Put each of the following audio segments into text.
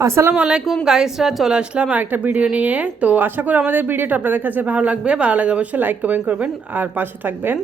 আসসালামু আলাইকুম গাইসরা চলে আসলাম একটা ভিডিও নিয়ে। তো আশা করি আমাদের ভিডিওটা আপনাদের কাছে ভালো লাগবে। ভালো লাগে অবশ্যই লাইক কমেন্ট করবেন আর পাশে থাকবেন।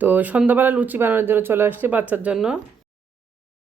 তো সন্ধ্যাবেলা লুচি বানানোর জন্য চলে আসছে বাচ্চার জন্য।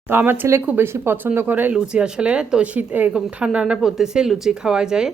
তো আমার ছেলে খুব বেশি পছন্দ করে লুচি আসলে। তো শীত, এরকম ঠান্ডা ঠান্ডা পড়তেছে, লুচি খাওয়া যায়।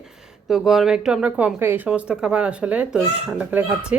তো গরমে একটু আমরা কম খাই এই সমস্ত খাবার আসলে। তো ঠান্ডা করে খাচ্ছি।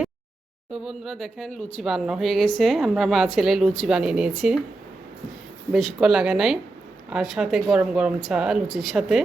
তো বন্ধুরা দেখেন, লুচি বানানো হয়ে গেছে। আমরা মা ছেলে লুচি বানিয়ে নিয়েছি। বেশিক্ষণ লাগে নাই। আর সাথে গরম গরম চা লুচির সাথে।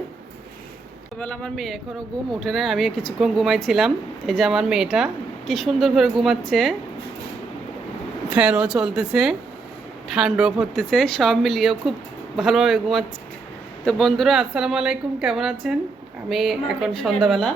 সকালবেলা আমার মেয়ে এখনও ঘুম ওঠে নাই আমি কিছুক্ষণ ঘুমাইছিলাম। এই যে আমার মেয়েটা কি সুন্দর করে ঘুমাচ্ছে। ফ্যানও চলতেছে ঠান্ডাও পড়তেছে সব মিলিয়েও খুব ভালোভাবে ঘুমাচ্ছে। তো বন্ধুরা আসসালামু আলাইকুম কেমন আছেন? আমি এখন সন্ধ্যাবেলা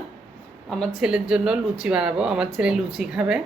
আমার ছেলের জন্য লুচি বানাবো আমার ছেলে লুচি খাবে।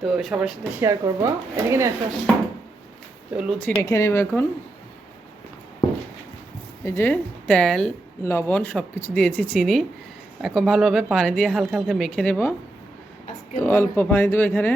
তো সবার সাথে শেয়ার করব। এদিকে না আসো। তো লুচি মেখে নেব এখন। এই যে তেল লবণ সব কিছু দিয়েছি চিনি। এখন ভালোভাবে পানি দিয়ে হালকা হালকা মেখে নেব। তো অল্প পানি দেবো এখানে।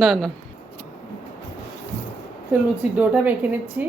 না না তো লুচির ডোটা মেখে নিচ্ছি।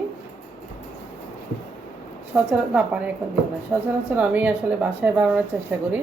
সচরাচর না পানি এখন দিব না। সচরাচর আমি আসলে বাসায় বানানোর চেষ্টা করি।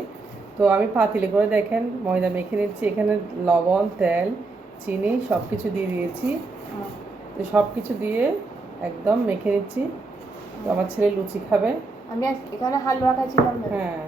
তো আমি পাতিলে করে দেখেন ময়দা মেখে নিচ্ছি। এখানে লবণ তেল চিনি সব কিছু দিয়ে দিয়েছি। তো সব কিছু দিয়ে একদম মেখে নিচ্ছি। তো আমার ছেলে লুচি খাবে। আমি এখানে হালুয়া খাইছিলাম হ্যাঁ।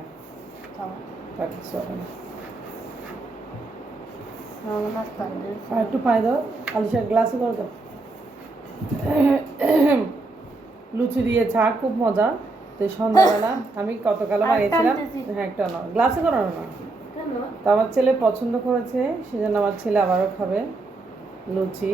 আর একটু পানি দাও। আলিশার গ্লাসে করে দাও। লুচি দিয়ে চা খুব মজা। তো সন্ধ্যাবেলা আমি কতকাল বানিয়েছিলাম? হ্যাঁ একটা না গ্লাসে করানো না। তো আমার ছেলে পছন্দ করেছে সেজন্য আমার ছেলে আবারও খাবে। লুচি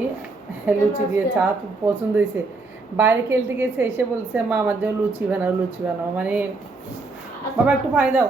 লুচি দিয়ে চা খুব পছন্দ হয়েছে বাইরে খেলতে গেছে এসে বলছে মা আমার জন্য লুচি বানাও লুচি বানাও মানে বাবা একটু পানি দাও।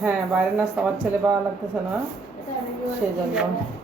হ্যাঁ বাইরের নাস্তা আমার ছেলে বাবা লাগতেছে না এটা আমি কি বলছি? সেজন্য।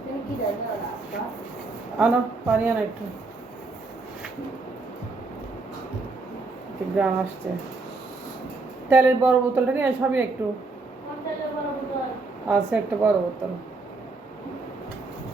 তুমি কি জানো নাস্তা? আনো পানি আনো একটু গ্রাম আসছে তেলের বড় বোতলটা নিয়ে সবই একটু। আছে একটা বড় বোতল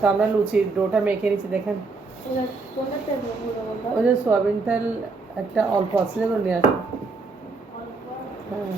তো আমরা লুচির ডোটা মেখে নিচ্ছি দেখেন? ওই যে সোয়াবিন তেল একটা অল্প আছে যেগুলো নিয়ে আসো। অল্প। হ্যাঁ।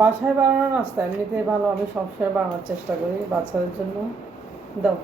বাসায় বানানো নাস্তা এমনিতে ভালো আমি সবসময় বানানোর চেষ্টা করি বাচ্চাদের জন্য। দাও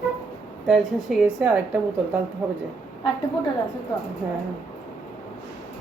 তেল শেষে গেছে আর একটা বোতল ডালতে হবে যে। একটা বোতল আছে তো? হ্যাঁ হ্যাঁ।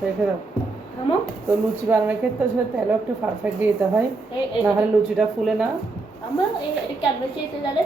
রেখে দাও। তো লুচি বানানোর ক্ষেত্রে আসলে তেলও একটু পারফেক্ট দিতে হয়। না হলে লুচিটা ফুলে না। এই এটা কেমনে চেয়েছে জানে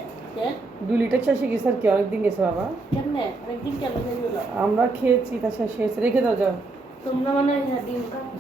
দুই লিটার শেষে গেছে আর কি অনেকদিন গেছে বাবা? কেমনে অনেকদিন চেয়েছিল আমরা খেয়েছি তা শেষ হয়েছে রেখে দাও যাও। তোমরা মানে ডিম খাচ্ছ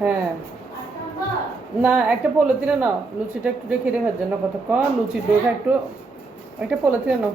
হ্যাঁ। না একটা পলিথিনে নাও লুচিটা একটু রেখে দেওয়ার জন্য কতক্ষণ লুচির ডোটা একটু একটা পলিথিনে নাও।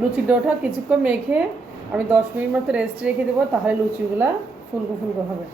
লুচির ডোটা কিছুক্ষণ মেখে আমি দশ মিনিট মতো রেস্ট রেখে দেবো তাহলে লুচিগুলা ফুলকো ফুলকো হবে।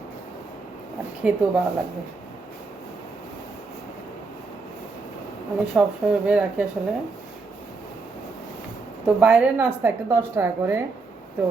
আর খেতেও ভালো লাগবে। আমি সবসময় ভেবে রাখি আসলে। তো বাইরের নাস্তা একটা দশ টাকা করে। তো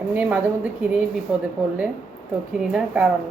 এমনি মাঝে মধ্যে কিনি, বিপদে পড়লে। তো কিনি না, কারণ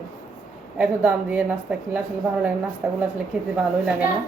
এত দাম দিয়ে নাস্তা কিনলে আসলে ভালো লাগে। নাস্তাগুলো আসলে খেতে ভালোই লাগে না।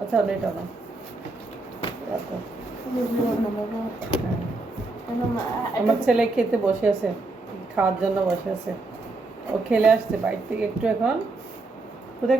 আচ্ছা এটা না হ্যাঁ। আমার ছেলে খেতে বসে আছে, খাওয়ার জন্য বসে আছে। ও খেলে আসছে, বাইর থেকে একটু এখন। কোথায়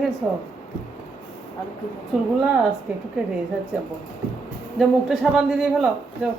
চুলগুলা আজকে একটু কেটে যাচ্ছে আপু যে মুখটা সাবান দিয়ে দিয়ে ফেলো যাও।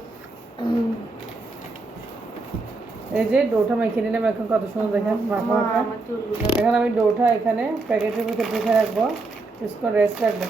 এই যে ডোটা মেখে নিলাম এখন কত সুন্দর দেখেন মাখা মাখা। এখন আমি ডোটা এখানে প্যাকেটের ভিতরে ঢুকে রাখব রেস্ট রাখব।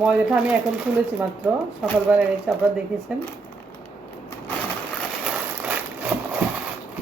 ময়দাটা আমি এখন খুলেছি মাত্র সকালবেলা এনেছি আপনারা দেখেছেন?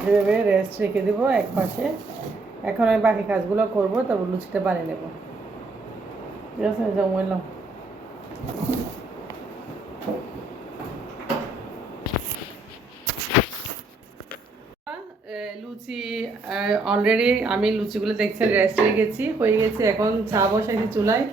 এভাবে রেস্ট রেখে দেবো এক পাশে। এখন আমি বাকি কাজগুলো করব তারপর লুচিটা বানিয়ে নেব। ঠিক আছে জমাইলাম লুচি অলরেডি আমি লুচিগুলো দেখছেন রেস্ট হয়ে গেছি, হয়ে গেছে, এখন চা বসাইছি চুলায়,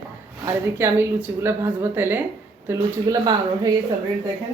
আর এদিকে আমি লুচিগুলো ভাজবো তেলে। তো লুচিগুলো বানানো হয়ে গেছে অলরেডি দেখেন।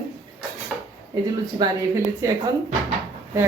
এই যে লুচি বানিয়ে ফেলেছি এখন।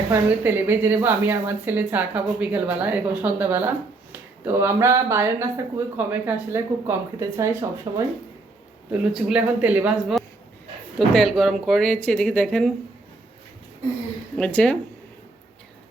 এখন আমি তেলে ভেজে নেব, আমি আমার ছেলে চা খাব বিকেলবেলা, এরকম সন্ধ্যাবেলা। তো আমরা বাইরের নাস্তা খুবই কমে আসলে খুব কম খেতে চাই সব সময় তো লুচিগুলো এখন তেলে ভাজবো। তো তেল গরম করে নিয়েছি এদিকে দেখেন। যে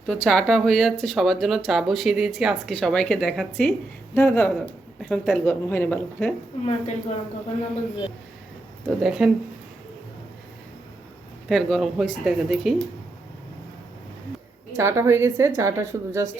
তো চাটা হয়ে যাচ্ছে সবার জন্য চা বসিয়ে দিয়েছি আজকে সবাইকে দেখাচ্ছি। দাঁড়া দাঁড়া দাঁড়া এখন তেল গরম হয়নি ভালো করে। তো দেখেন তেল গরম হয়েছে দেখে দেখি। চাটা হয়ে গেছে চাটা শুধু জাস্ট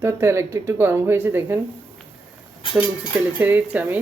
তো তেল একটু একটু গরম হয়েছে দেখেন। তো লুচি তেলে ছেড়ে দিচ্ছি আমি।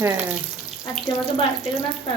হ্যাঁ। আজকে আমাকে বাড়ি থেকে নাস্তা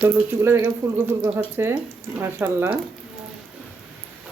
তো লুচিগুলো দেখেন ফুলকো ফুলকো হচ্ছে মার্শাল্লাহ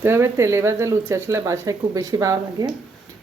তো এভাবে তেলে ভাজা লুচি আসলে বাসায় খুব বেশি ভালো লাগে।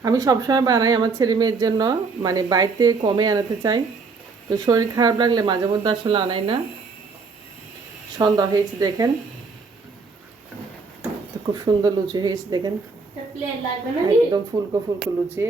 আমি সবসময় বানাই আমার ছেলে মেয়ের জন্য মানে বাড়িতে কমে আনাতে চাই। তো শরীর খারাপ লাগলে মাঝে মধ্যে আসলে আনাই না। সন্ধ্যা হয়েছে দেখেন। তো খুব সুন্দর লুচি হয়েছে দেখেন। একদম ফুলকো ফুলকো লুচি।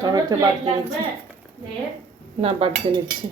তবে একটা লাগবে? প্লেট না বাড়তে নিচ্ছি।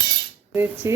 দিচ্ছি।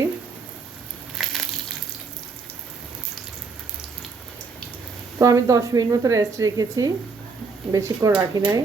তো আমি দশ মিনিট মতো রেস্ট রেখেছি। বেশিক্ষণ রাখি নাই।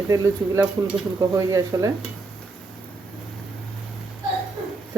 এতে লুচিগুলা ফুলকো ফুলকো হয়ে যায় আসলে।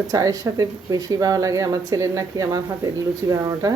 তো চায়ের সাথে বেশি ভালো লাগে আমার ছেলের নাকি আমার হাতের লুচি বানানোটা।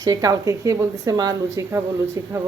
সে কালকে খেয়ে বলতেছে, মা, লুচি খাব লুচি খাব।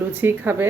লুচি খাবে।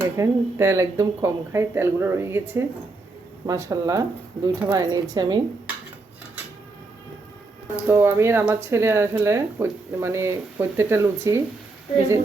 দেখেন, তেল একদম কম খাই, তেলগুলো রয়ে গেছে। মাসাল্লাহ দুইটা বানিয়ে নিয়েছি আমি। তো আমি আর আমার ছেলে আসলে মানে প্রত্যেকটা লুচি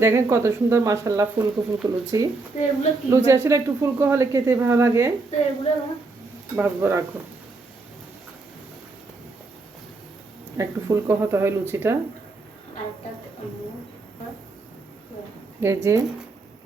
দেখেন কত সুন্দর মাসাল্লাহ ফুলকো ফুলকো লুচি। লুচি আসলে একটু ফুলকো হলে খেতে ভালো লাগে। ভাববো রাখো। একটু ফুলকো হতে হয় লুচিটা। এই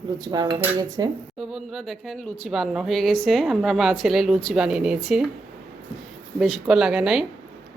লুচি বানানো হয়ে গেছে। তো বন্ধুরা দেখেন লুচি বানানো হয়ে গেছে। আমরা মা ছেলে লুচি বানিয়ে নিয়েছি। বেশিক্ষণ লাগে নাই।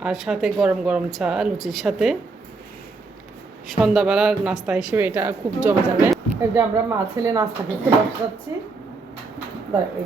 আর সাথে গরম গরম চা লুচির সাথে। সন্ধ্যাবেলার নাস্তা হিসেবে এটা খুব জমে যাবে। এই যে আমরা মা ছেলে নাস্তা করতে বসে যাচ্ছি এই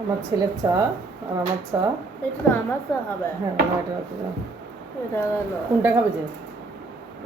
আমার ছেলের চা আর আমার চা। এটা আমার তো হবে। হ্যাঁ এটা এটা কোনটা খাবে যে?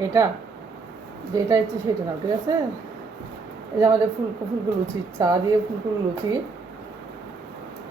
এটা? যেটা ইচ্ছে সেটা নাও ঠিক আছে? এই যে আমাদের ফুলকো ফুলকো লুচি চা দিয়ে ফুলকো লুচি।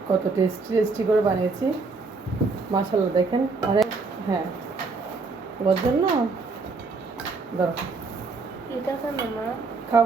কত টেস্টি টেস্টি করে বানিয়েছি। মাসাল্লাহ দেখেন অনেক হ্যাঁ। ওর জন্য? ধরো খাও।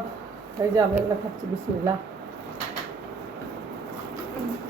এই যে আমি এগুলো খাচ্ছি বিসমিল্লা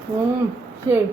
হুম সেই।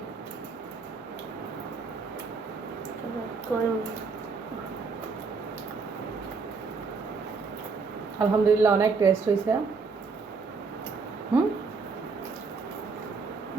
আলহামদুলিল্লাহ অনেক টেস্ট হয়েছে। হুম?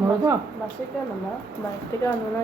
মজা বাসে কেন মা? বাড়ি থেকে আনো না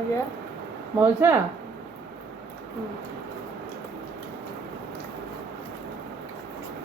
মজা হুম।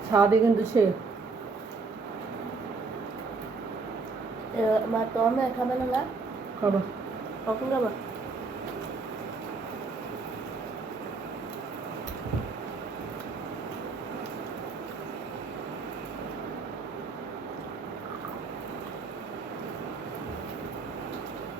স্বাদই কিন্তু সে। মা তো আমি খাবে না খাব। কখন খাবা?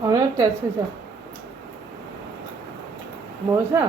অনেক টেস্ট হয়েছে মজা?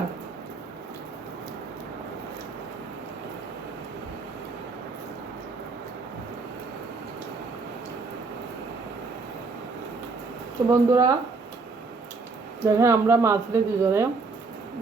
তো বন্ধুরা দেখেন আমরা মাছলে দুজনে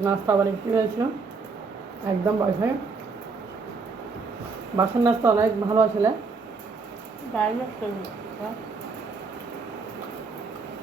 নাস্তা বানিয়ে পেয়েছিলাম একদম বাসায়। বাসার নাস্তা অনেক ভালো আসলে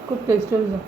খুব টেস্টি হয়েছে।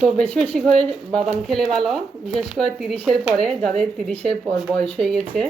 তো বেশি বেশি করে বাদাম খেলে ভালো বিশেষ করে তিরিশের পরে যাদের তিরিশের পর বয়স হয়ে গেছে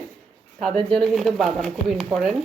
তাদের জন্য কিন্তু বাদাম খুব ইম্পর্টেন্ট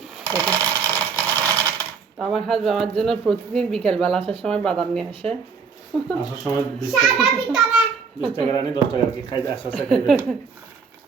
তো আমার হাজব্যান্ড আমার জন্য প্রতিদিন বিকেলবেলা আসার সময় বাদাম নিয়ে আসে। আসার সময়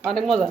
অনেক মজা।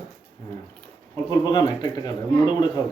অল্প অল্প খাও একটা একটা খাও মুড়ে মুড়ে খাও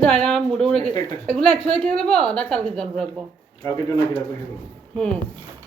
যায় না মুড়ে মুড়ে একটা একটা এগুলো একসাথে খেয়ে নেব না কালকে জল রাখব? কালকে জন্য কি রাখবে সেগুলো হুম। খাও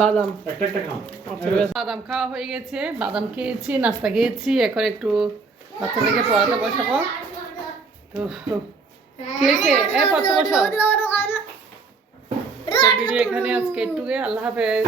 বাদাম। বাদাম খাওয়া হয়ে গেছে বাদাম খেয়েছি নাস্তা খেয়েছি এখন একটু বাচ্চাদেরকে পড়াতে বসাবো। তো খেয়েছে? এ পড়তে বসো ভিডিও এখানে আজকে একটু আল্লাহ হাফেজ।